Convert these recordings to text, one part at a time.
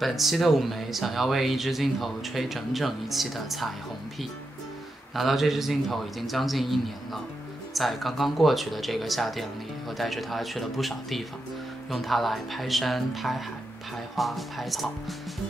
本期的五枚想要为一支镜头吹整整一期的彩虹屁。拿到这支镜头已经将近一年了，在刚刚过去的这个夏天里，我带着它去了不少地方，用它来拍山、拍海、拍花、拍草，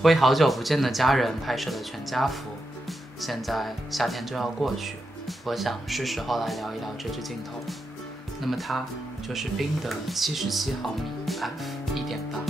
为好久不见的家人拍摄了全家福。现在夏天就要过去，我想是时候来聊一聊这支镜头。那么它就是宾得七十七毫米 f 一点八。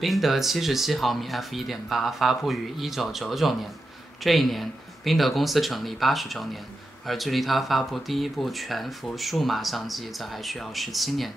宾得七十七毫米 f 一点八发布于一九九九年，这一年宾得公司成立八十周年，而距离它发布第一部全幅数码相机则还需要十七年，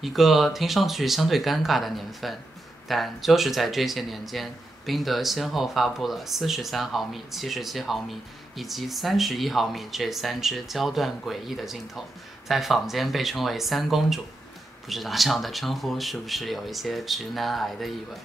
一个听上去相对尴尬的年份。但就是在这些年间，宾得先后发布了四十三毫米、七十七毫米以及三十一毫米这三支焦段诡异的镜头，在坊间被称为“三公主”。不知道这样的称呼 是不是有一些直男癌的意味？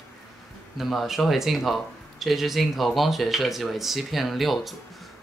那么说回镜头，这支镜头光学设计为七片六组，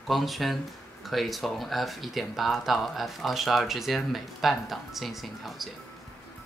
光圈可以从 f 一点八到 f 二十二之间每半档进行调节。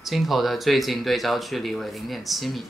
镜头的最近对焦距离为零点七米，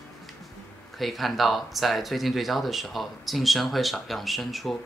可以看到在最近对焦的时候，镜身会少量伸出，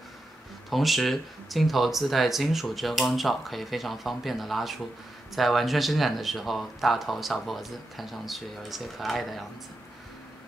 同时镜头自带金属遮光罩，可以非常方便的拉出。在完全伸展的时候，大头小脖子看上去有一些可爱的样子。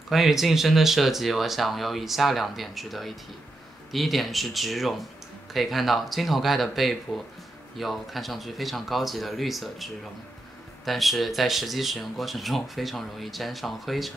关于镜身的设计，我想有以下两点值得一提。第一点是植绒，可以看到镜头盖的背部有看上去非常高级的绿色植绒，但是在实际使用过程中非常容易沾上灰尘。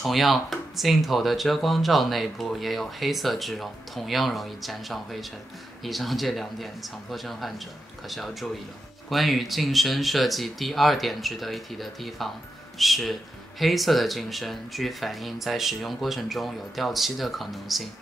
同样，镜头的遮光罩内部也有黑色植绒，同样容易沾上灰尘。以上这两点，强迫症患者可是要注意了。关于镜身设计，第二点值得一提的地方是黑色的镜身，据反映在使用过程中有掉漆的可能性。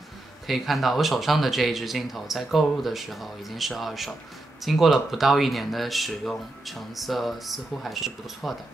可以看到我手上的这一支镜头在购入的时候已经是二手，经过了不到一年的使用，成色似乎还是不错的。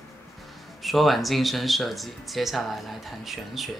说完镜身设计，接下来来谈玄学。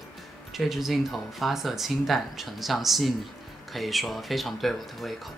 这支镜头发色清淡，成像细腻，可以说非常对我的胃口。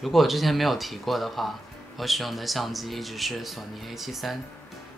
如果我之前没有提过的话。我使用的相机一直是索尼 A 七三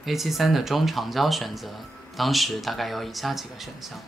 ，A 七三的中长焦选择，当时大概有以下几个选项。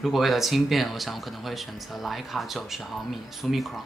如果为了轻便，我想我可能会选择徕卡九十毫米 s u m i c r o n。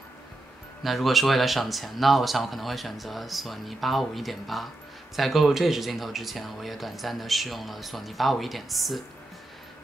那如果是为了省钱呢？我想我可能会选择索尼八五一点八。在购入这支镜头之前，我也短暂的试用了索尼八五一点四。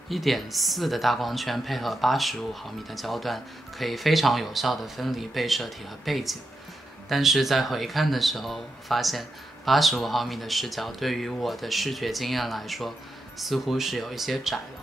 一点四的大光圈配合八十五毫米的焦段，可以非常有效的分离被摄体和背景。但是在回看的时候，发现八十五毫米的视角对于我的视觉经验来说，似乎是有一些窄了。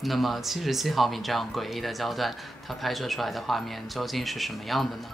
那么七十七毫米这样诡异的焦段，它拍摄出来的画面究竟是什么样的呢？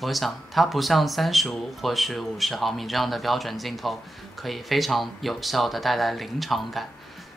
我想它不像三十五或是五十毫米这样的标准镜头，可以非常有效的带来临场感。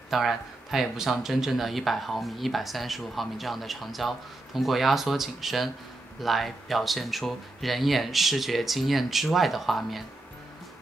当然，它也不像真正的一百毫米、一百三十五毫米这样的长焦，通过压缩景深。来表现出人眼视觉经验之外的画面。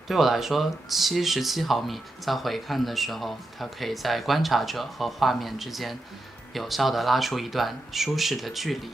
对我来说，七十七毫米在回看的时候，它可以在观察者和画面之间有效地拉出一段舒适的距离。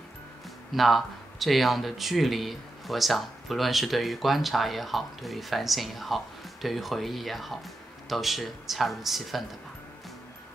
那这样的距离，我想，不论是对于观察也好，对于反省也好，对于回忆也好，都是恰如其分的吧。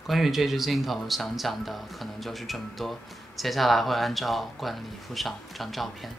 关于这支镜头，想讲的可能就是这么多。接下来会按照惯例附上张照片，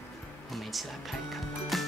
我们一起来看一看吧。